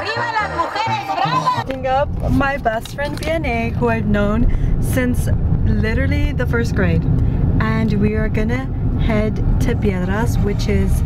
¡Arriba las mujeres bravas! Picking up my best friend BNA who I've known since literally the first grade and we are gonna head to Piedras which is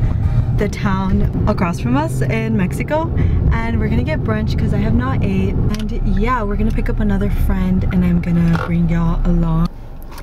the town across from us in Mexico and we're gonna get brunch because I have not ate and yeah we're gonna pick up another friend and I'm gonna bring y'all along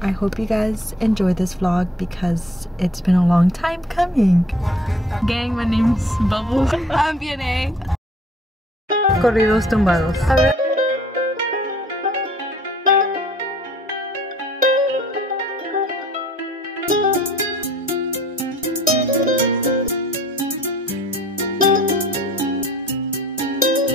I hope you guys enjoy this vlog because it's been a long time coming Gang, my name's Bubbles. I'm BNA. Corridos tumbados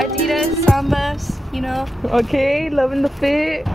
Adidas, Sambas, you know, Okay, loving the fit.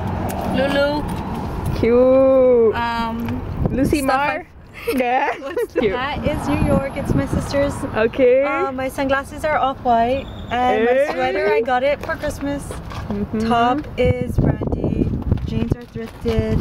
Lulu, Cute. um, Lucy Mar. Yeah. Cute. That is New York. It's my sister's. Okay. Uh, my sunglasses are off-white, and my Eh. sweater I got it for Christmas. Mhm. Top is brandy, jeans are thrifted,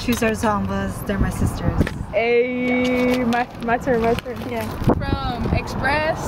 shoes are Sambas. They're my sister's. Hey, my, my turn, my turn. Yeah. from Express,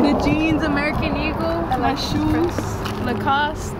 the jeans, American Eagle, and my shoes, Lacoste,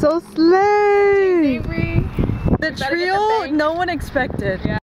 So slay. The Better the trio no one expected. Yeah.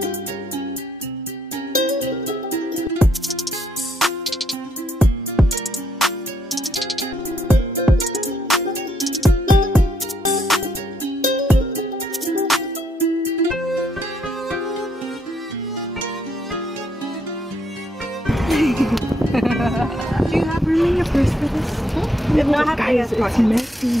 Do you have room in your purse for this? If not, have Guys, it's messy.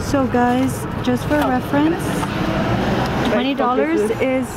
So guys, just for reference, twenty dollars is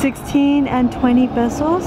sixteen and twenty pesos.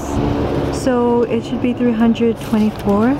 So it should be three hundred twenty-four.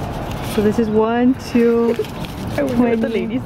So this is one, two, I wonder the ladies.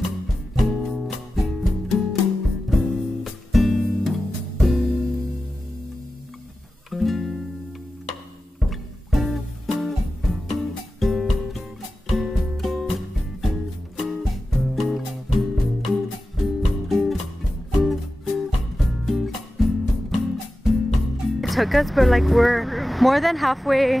Took us, but like we're more than halfway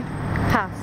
past.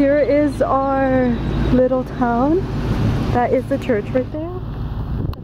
Here is our little town. That is the church right there.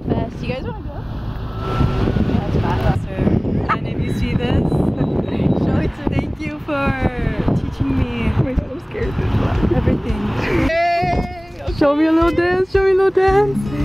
Best. You guys want to go? And if you see this, show it to thank you for teaching me I'm scared. everything. Hey! Show me a little dance, show me a little dance.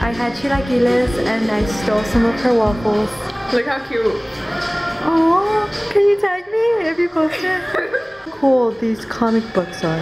I had chilaquiles and I stole some of her waffles. Look how cute. Oh, can you tag me if you post it? cool these comic books are.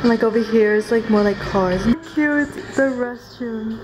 And like over here is like more like cars. Cute the restroom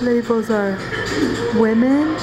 labels are women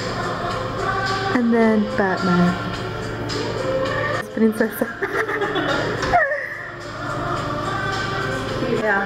and then Batman. Princesa. Yeah.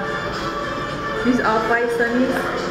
These off-white sunnies.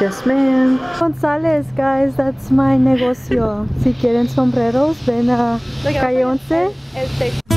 Yes, ma'am. González, guys, that's my negocio. si quieren sombreros, ven a Calle 11. Este.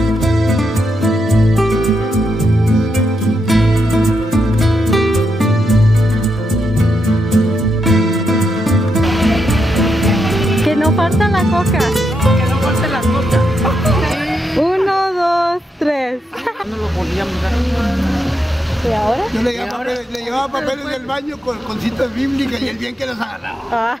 ¿Y ahora? Yo le llevaba, papeles, le llevaba papeles del baño con, con citas bíblicas y el bien que las agarraba. Ah.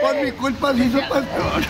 Por mi culpa se hizo pastor.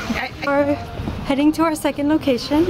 We're heading to our second location.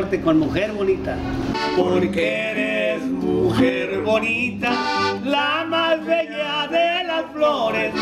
Norte con mujer bonita. Porque eres mujer bonita, la más bella de las flores.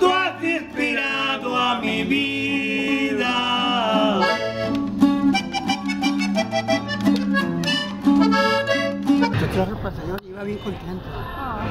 Tú has inspirado a mi vida. Yo traje para el señor y iba bien contento.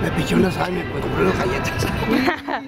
Me pichó una sal, me compró unas galletas.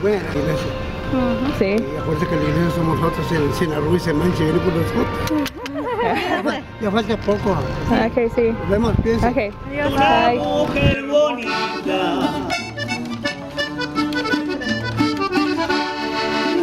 bueno, la iglesia. Sí. Y acuérdate que la iglesia somos nosotros, el Sinarú y se mancha y viene por nosotros. Ya falta poco. Ok, sí. Nos vemos, piensa. Ok. Una mujer bonita.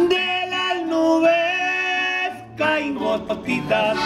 De las nubes caen gotitas,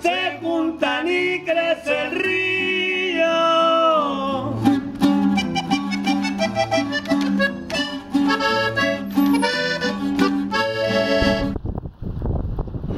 se juntan y crece el río.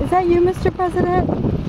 Is that you, Mr. President?